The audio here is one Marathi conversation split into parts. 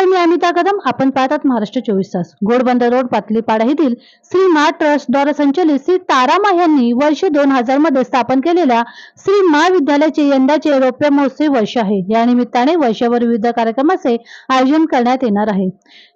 नमस्कार मी अमिता कदम आपण पाहतात महाराष्ट्र चोवीस तास. गोडबंदर रोड पातलीपाडा येथील श्री मा ट्रस्ट द्वारा संचलित श्री तारामा यांनी वर्ष दोन हजारमध्ये स्थापन केलेल्या श्री महाविद्यालयाचे यंदाचे रौप्य महोत्सवी वर्ष आहे. या निमित्ताने वर्षभर विविध कार्यक्रमाचे आयोजन करण्यात येणार आहे.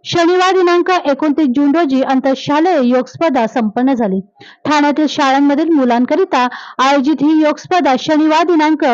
शनिवार दिनांक एकोणतीस जून रोजी आंतरशालेय योग स्पर्धा संपन्न झाली. ठाण्यातील शाळांमधील मुलांकरिता आयोजित ही योग स्पर्धा शनिवार दिनांक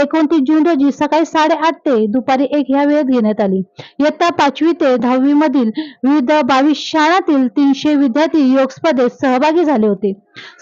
एकोणतीस जून रोजी सकाळी साडेआठ ते दुपारी एक या वेळेत घेण्यात आली. इयत्ता पाचवी ते दहावी मधील विविध बावीस शाळांतील तीनशे विद्यार्थी योग स्पर्धेत सहभागी झाले होते.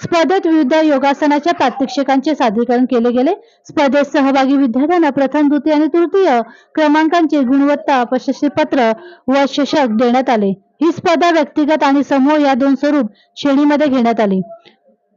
स्पर्धेत विविध योगासनाच्या प्रात्यक्षिकांचे सादरीकरण केले गेले. स्पर्धेत सहभागी विद्यार्थ्यांना प्रथम द्वितीय आणि तृतीय क्रमांकांचे गुणवत्ता प्रशस्तीपत्र व चषक देण्यात आले. ही स्पर्धा व्यक्तिगत आणि समूह या दोन स्वरूप श्रेणीमध्ये घेण्यात आली.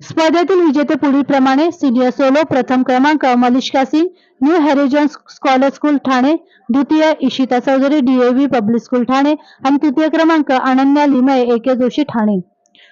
स्पर्धेतील विजेते पुढील प्रमाणे सिनियर सोलो प्रथम क्रमांक Malishka Singh, new horizon scholar school Thane, द्वितीय Ishita Chaudhary DAV public school Thane आणि तृतीय क्रमांक Ananya Limaye, A K Joshi Thane.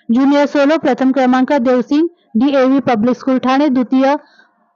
Junior solo प्रथम क्रमांक Devsingh DAV public school Thane, द्वितीय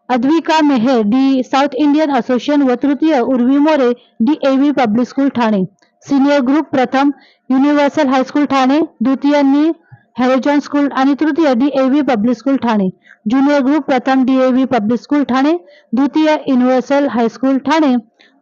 Advika Mehar, the South Indian association व तृतीय Urvi More DAV public school Thane. Senior group प्रथम युनिव्हर्सल हायस्कूल ठाणे, द्वितीय नी हॅरिजॉन स्कूल आणि तृतीय DAV public school Thane. Junior group प्रथम डीएव्ही पब्लिक स्कूल ठाणे. द्वितीय युनिव्हर्सल हायस्कूल ठाणे.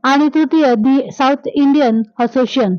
आणि तृतीय the South Indian association.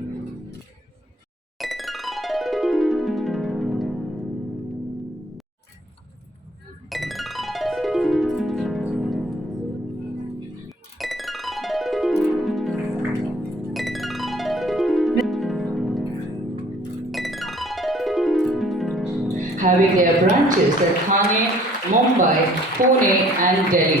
Having their branches at Thane, Mumbai, Pune, and Delhi.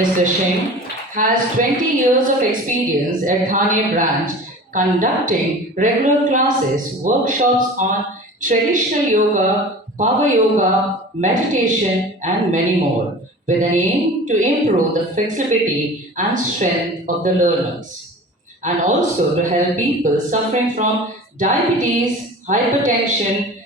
Mr. Singh has 20 years of experience at Thane branch conducting regular classes, workshops on traditional yoga, power yoga, meditation, and many more, with an aim to improve the flexibility and strength of the learners, and also to help people suffering from diabetes, hypertension,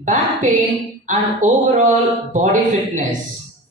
back pain, and overall body fitness.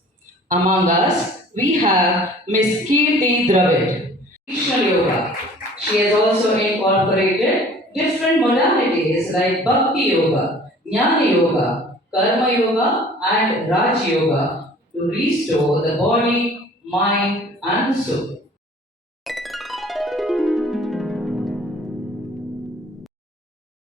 Among us, we have Miss Kirti Dravid, yoga. She has also incorporated different modalities like Bhakti Yoga, Jnana Yoga, Karma Yoga, and Raj Yoga to restore the body, mind, and soul.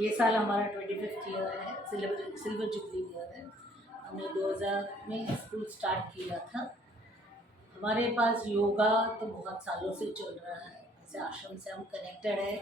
ये साल हमारा ट्वेंटी फिफ्थ ईयर है सिल्वर सिल्वर जुबली ईयर है। हमने 2000 में स्कूल स्टार्ट किया था। हमारे पास योगा तो बहुत सालों से चल रहा है। जैसे आश्रम से हम कनेक्टेड है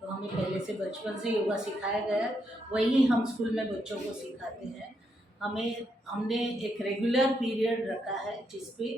तो हमें पहले से बचपन से योगा सिखाया गया है। वही हम स्कूल में बच्चों को सिखाते हैं। हमें, हमने एक रेगुलर पीरियड रखा है जिसपे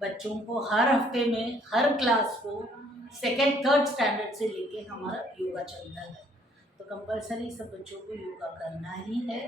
बच्चों को हर हफ़्ते में, हर क्लास को सेकेंड थर्ड स्टैंडर्ड से लेके हमारा योगा चलता है। कंपलसरी सब बच्चों को योगा करना ही है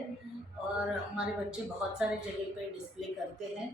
और हमारे बच्चे बहुत सारे जगह पे डिस्प्ले करते हैं।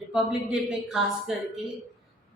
रिपब्लिक डे पे खास करके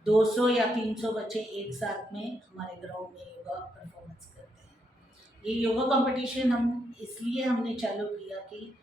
200 या 300 बच्चे एक साथ में हमारे ग्राउंड में योगा परफॉर्मेंस करते हैं। ये योगा कंपटीशन हम इसलिए हमने चालू किया कि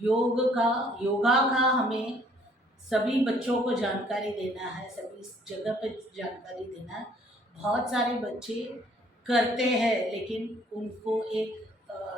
योग का, योगा का हमें सभी बच्चों को जानकारी देना है, सभी जगह पर जानकारी देना है। बहुत सारे बच्चे करते हैं, लेकिन एक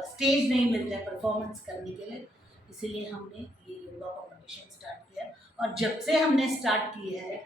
स्टेज नहीं मिलता है परफॉर्मेंस करने के लिए। इसीलिए हमने ये योगा कॉम्पिटिशन स्टार्ट किया। और जब से हमने स्टार्ट किया है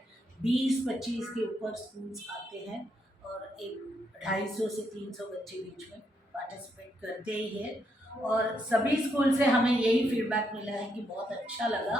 बीस पच्चीस के ऊपर स्कूल्स आते हैं और एक ढाई सौ से तीन सौ बच्चे बीच में पार्टिसिपेट करते ही है। और सभी स्कूल से हमें यही फीडबैक मिला है कि बहुत अच्छा लगा।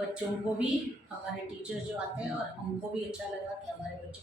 बच्चों को भी, हमारे टीचर्स जो आते हैं और हमको भी अच्छा लगा कि हमारे बच्चे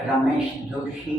रमेश जोशी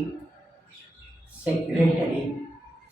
सेक्रेटरी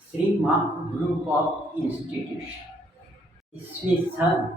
श्री मा ग्रुप ऑफ़ इन्स्टिट्यूशन इसवी सन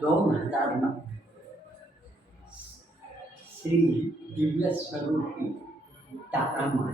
दोन हजारमध्ये श्री दिव्य स्वरूपी तारामा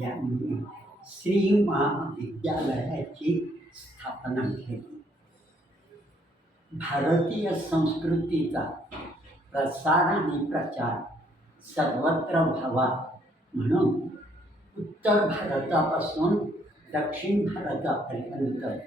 यांनी श्री महाविद्यालयाची स्थापना केली भारतीय संस्कृतीचा प्रसार आणि प्रचार सर्वत्र व्हावा म्हणून उत्तर भारतापासून दक्षिण भारतापर्यंत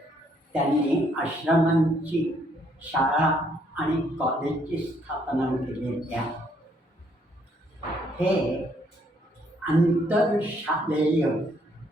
त्यांनी आश्रमांची शाळा आणि कॉलेजची स्थापना केलेली आहे. हे आंतरशालेय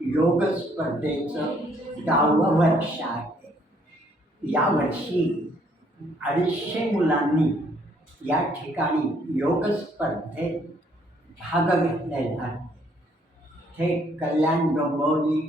योग स्पर्धेचं दहावं वर्ष आहे. यावर्षी अडीचशे मुलांनी या ठिकाणी योग स्पर्धेत भाग घेतलेला आहे हे कल्याण डोंबिवली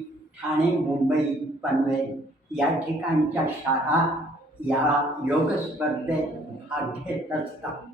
ठाणे मुंबई पनवेल या ठिकाणच्या शाळा या योग स्पर्धेत भाग घेत असतात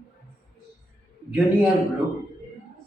ज्युनियर ग्रुप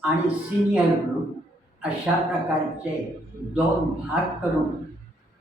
आणि सिनियर ग्रुप अशा प्रकारचे दोन भाग करून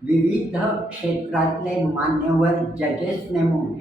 विविध क्षेत्रातले मान्यवर जजेस नेमून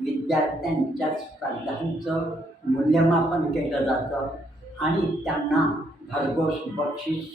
विद्यार्थ्यांच्या स्पर्धांचं मूल्यमापन केलं जातं. आणि त्यांना भरघोस बक्षीस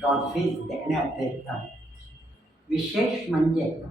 ट्रॉफीज देण्यात येतात. विशेष म्हणजे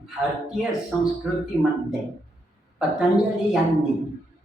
भारतीय संस्कृतीमध्ये पतंजली यांनी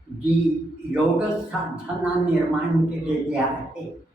जी योग साधना निर्माण केलेली आहे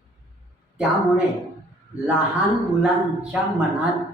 त्यामुळे लहान मुलांच्या मनात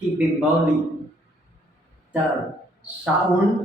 ती बिंबवली. तर sound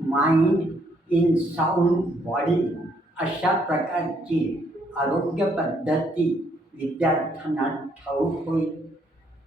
mind in sound body अशा प्रकारची आरोग्य पद्धती विद्यार्थ्यांना ठाऊक होईल.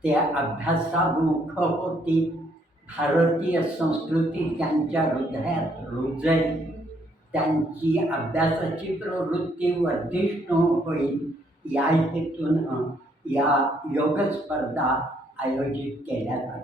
ते अभ्यासामुख होती भारतीय संस्कृती त्यांच्या हृदयात रुजेल. त्यांची अभ्यासाची प्रवृत्ती वर्धिष्णू होईल. या हेतून या योग स्पर्धा आयोजित केल्या जातात.